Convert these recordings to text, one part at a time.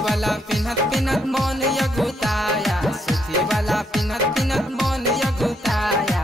वाला पिनत पिनत मन यगुताया सुखी वाला पिनत पिनत मन यगुताया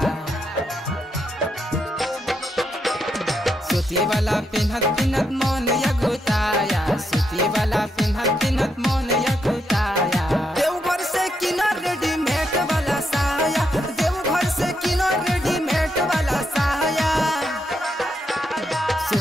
सुखी वाला पिनत पिनत मन यगुताया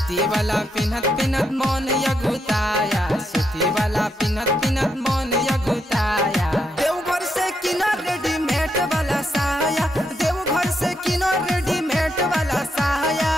सूती वाला पिनत पिनत मन यगुताया। सूती वाला पिनत पिनत मन यगुताया। देवघर से किनर रेडीमेड वाला साया। देवघर से किनर रेडीमेड वाला साया।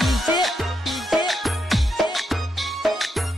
DJ DJ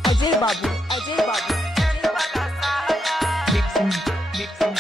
Ajay Babu Ajay Babu. Mixing, mixing.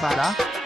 Para, para.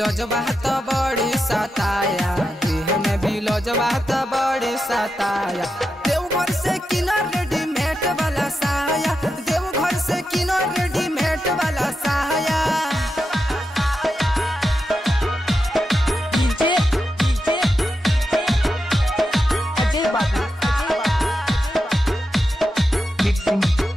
में तो बड़ी सताया देह में बिलजबा तो बड़ी सताया।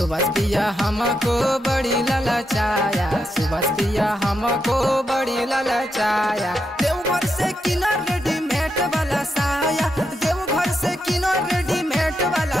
सुबह पिया हमको बड़ी ललचाया। सुबह पिया हमको बड़ी ललचाया। देवघर से किनर रेडीमेड वाला साया। देवघर से किनर रेडीमेड वाला